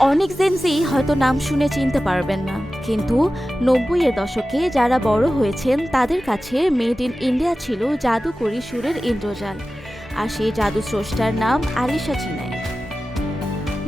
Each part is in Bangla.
অনেক জেনজি হয়তো নাম শুনে চিনতে পারবেন না। কিন্তু নব্বইয়ের দশকে যারা বড় হয়েছেন, তাদের কাছে মেড ইন ইন্ডিয়া ছিল জাদুকরী সুরের ইন্দ্রজাল। আর সেই জাদু স্রষ্টার নাম আলিশা চিনাই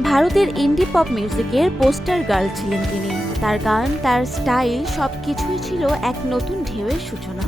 ভারতের ইন্ডি পপ মিউজিকের পোস্টার গার্ল ছিলেন তিনি। তার গান, তার স্টাইল সব কিছুই ছিল এক নতুন ঢেউয়ের সূচনা।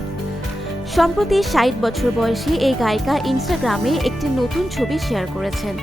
সম্প্রতি ষাট বছর বয়সী এই গায়িকা ইনস্টাগ্রামে একটি নতুন ছবি শেয়ার করেছেন।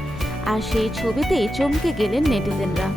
আর সেই ছবিতেই চমকে গেলেন নেটিজেনরা।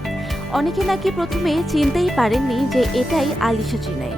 অনেকে নাকি প্রথমে চিনতেই পারেননি যে এটাই Alisha Chinai.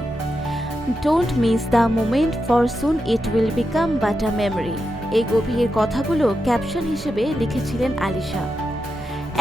Don't miss the moment for soon it will become but a memory এই গভীর কথাগুলো ক্যাপশন হিসেবে লিখেছিলেন আলিশা।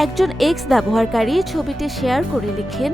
একজন এক্স ব্যবহারকারী ছবিটি শেয়ার করে লিখেন,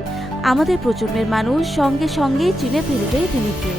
আমাদের প্রজন্মের মানুষ সঙ্গে সঙ্গেই চিনে ফেলবে তিনি কে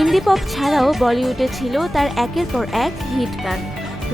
ইন্ডি পপ ছাড়াও বলিউডে ছিল তার একের পর এক হিট গান।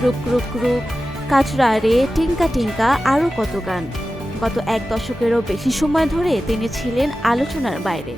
রুক রুক রুক, কাচরা রে টিঙ্কা টিঙ্কা আরও কত গান। গত এক দশকেরও বেশি সময় ধরে তিনি ছিলেন আলোচনার বাইরে।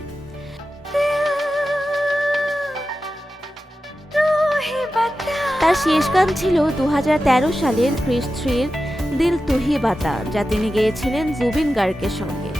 তার শেষ গান ছিল দু হাজার তেরো সালের ক্রিস থ্রির দিল তুহি বাতা, যা তিনি গেয়েছিলেন জুবিন গার্গের সঙ্গে।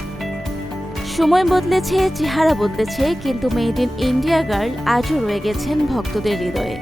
সময় বদলেছে, চেহারা বদলেছে, কিন্তু মেড ইন ইন্ডিয়া গার্ল আজও রয়ে গেছেন ভক্তদের হৃদয়ে।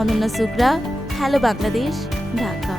অনন্যা সুগ্রা হ্যালো বাংলাদেশ ঢাকা